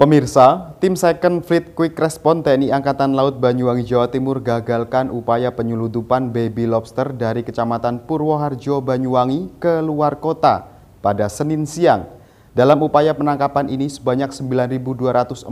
Pemirsa, tim Second Fleet Quick Response TNI Angkatan Laut Banyuwangi Jawa Timur gagalkan upaya penyeludupan baby lobster dari Kecamatan Purwoharjo Banyuwangi ke luar kota pada Senin siang. Dalam upaya penangkapan ini sebanyak 9.244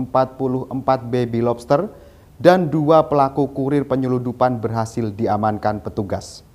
baby lobster dan dua pelaku kurir penyeludupan berhasil diamankan petugas.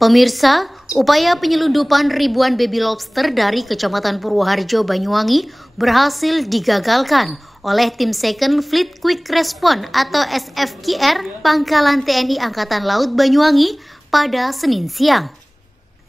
Pemirsa, upaya penyelundupan ribuan baby lobster dari Kecamatan Purwoharjo, Banyuwangi berhasil digagalkan oleh tim Second Fleet Quick Response atau SFQR Pangkalan TNI Angkatan Laut Banyuwangi pada Senin siang.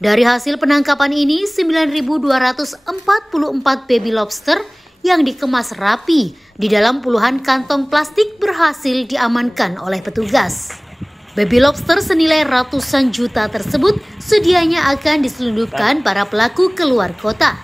Dari hasil penangkapan ini, 9.244 baby lobster yang dikemas rapi di dalam puluhan kantong plastik berhasil diamankan oleh petugas. Baby lobster senilai ratusan juta tersebut sedianya akan diselundupkan para pelaku keluar kota.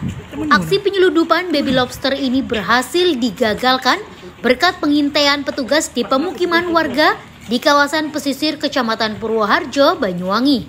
Aksi penyelundupan baby lobster ini berhasil digagalkan berkat pengintaian petugas di pemukiman warga di kawasan pesisir Kecamatan Purwoharjo, Banyuwangi.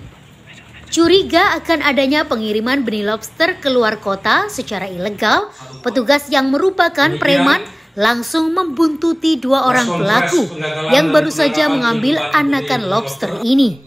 Curiga akan adanya pengiriman benih lobster keluar kota secara ilegal, petugas yang merupakan preman langsung membuntuti dua orang pelaku yang baru saja mengambil anakan lobster ini.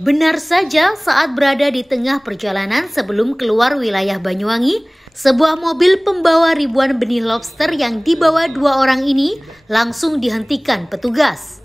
Benar saja saat berada di tengah perjalanan sebelum keluar wilayah Banyuwangi, sebuah mobil pembawa ribuan benih lobster yang dibawa dua orang ini langsung dihentikan petugas.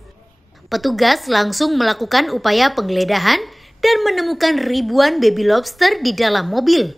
Petugas langsung melakukan upaya penggeledahan dan menemukan ribuan baby lobster di dalam mobil.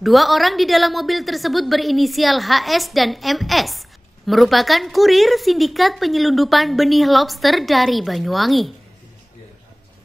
Dua orang di dalam mobil tersebut berinisial HS dan MS merupakan kurir sindikat penyelundupan benih lobster dari Banyuwangi.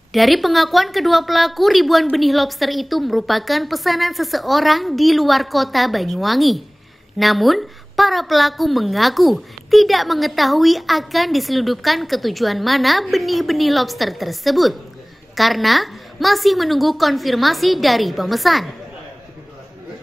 Dari pengakuan kedua pelaku, ribuan benih lobster itu merupakan pesanan seseorang di luar kota Banyuwangi. Namun, para pelaku mengaku tidak mengetahui akan diselundupkan ke tujuan mana benih-benih lobster tersebut karena masih menunggu konfirmasi dari pemesan.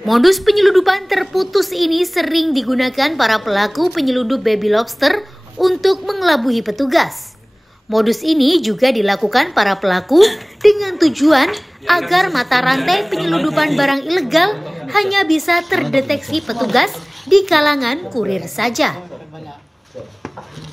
Modus penyelundupan terputus ini sering digunakan para pelaku penyelundup baby lobster untuk mengelabuhi petugas. Modus ini juga dilakukan para pelaku dengan tujuan agar mata rantai penyelundupan barang ilegal hanya bisa terdeteksi petugas di kalangan kurir saja.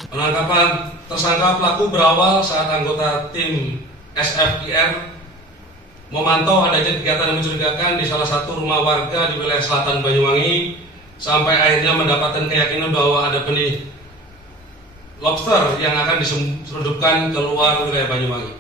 Penangkapan tersangka pelaku berawal saat anggota tim SFIR memantau adanya kegiatan yang mencurigakan di salah satu rumah warga di wilayah selatan Banyuwangi sampai akhirnya mendapatkan keyakinan bahwa ada benih lobster yang akan diselundupkan keluar wilayah Banyuwangi.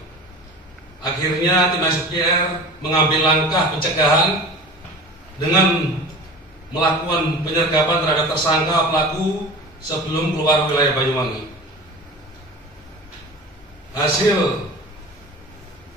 Akhirnya tim SPR mengambil langkah pencegahan dengan melakukan penyergapan terhadap tersangka pelaku sebelum keluar wilayah Banyuwangi. Hasil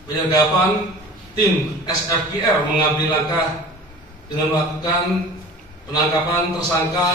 penyergapan tim SFQR mengambil langkah dengan melakukan penangkapan tersangka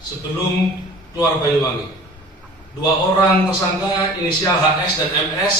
sebelum keluar Banyuwangi. Dua orang tersangka inisial HS dan MS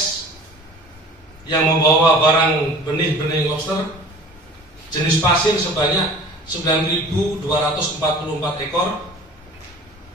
yang membawa barang benih-benih lobster jenis pasir sebanyak 9.244 ekor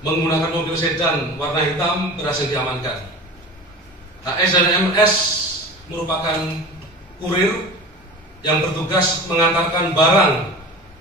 menggunakan mobil sedan warna hitam berhasil diamankan. HS dan MS merupakan kurir yang bertugas mengantarkan barang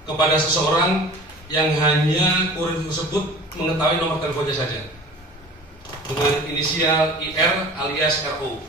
kepada seseorang yang hanya kurir tersebut mengetahui nomor teleponnya saja dengan inisial IR alias RO.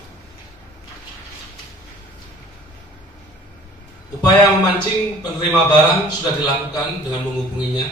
Upaya memancing penerima barang sudah dilakukan dengan menghubunginya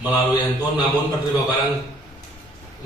melalui handphone, namun penerima barang,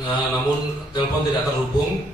nah, namun telepon tidak terhubung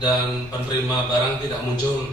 dan penerima barang tidak muncul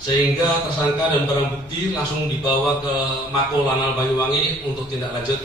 sehingga tersangka dan barang bukti langsung dibawa ke Mako Lanal Banyuwangi untuk tindak lanjut.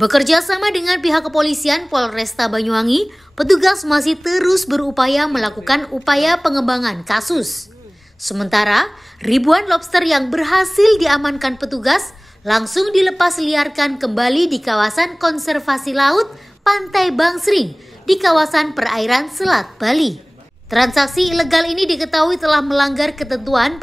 Bekerja sama dengan pihak kepolisian Polresta Banyuwangi, petugas masih terus berupaya melakukan upaya pengembangan kasus. Sementara, ribuan lobster yang berhasil diamankan petugas langsung dilepas liarkan kembali di kawasan konservasi laut Pantai Bangsring di kawasan perairan Selat Bali. Transaksi ilegal ini diketahui telah melanggar ketentuan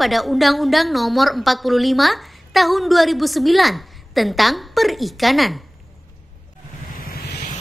pada Undang-Undang Nomor 45 Tahun 2009 tentang perikanan.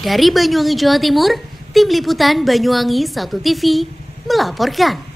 Dari Banyuwangi, Jawa Timur, Tim Liputan Banyuwangi 1 TV melaporkan.